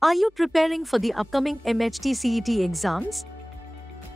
Are you preparing for the upcoming MHT CET exams?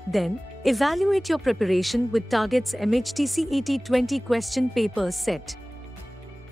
Then, evaluate your preparation with Target's MHT CET 20 question paper set.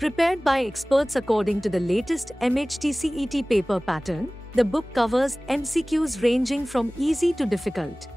Prepared by experts according to the latest MHT CET paper pattern, the book covers MCQs ranging from easy to difficult.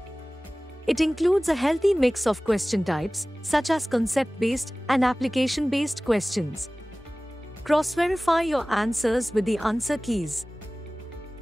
It includes a healthy mix of question types, such as concept based and application based questions. Cross verify your answers with the answer keys.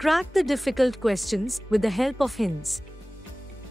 Crack the difficult questions with the help of hints.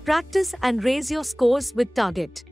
Practice and raise your scores with Target.